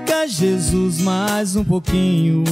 Fica, Jesus, mais um pouquinho.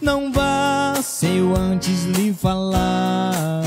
Não vá sem eu antes lhe falar.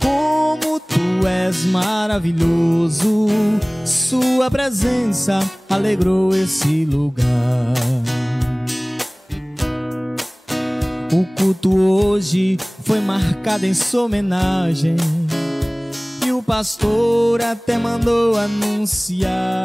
Como tu és maravilhoso, Sua presença alegrou esse lugar. O culto hoje foi marcado em sua homenagem. E o pastor até mandou anunciar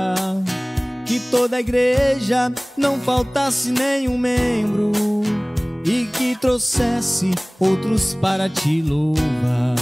toda a igreja não faltasse nenhum membro e que trouxesse outros para te louvar.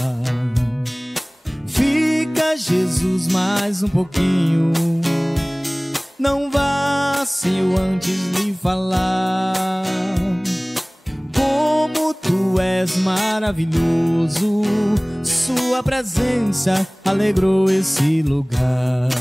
Fica, Jesus, mais um pouquinho. Não vá sem eu antes lhe falar. Como tu és maravilhoso, Sua presença alegrou esse lugar.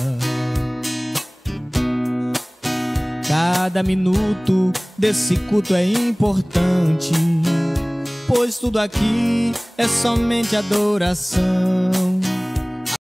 Cada minuto desse culto é importante, pois tudo aqui é somente adoração.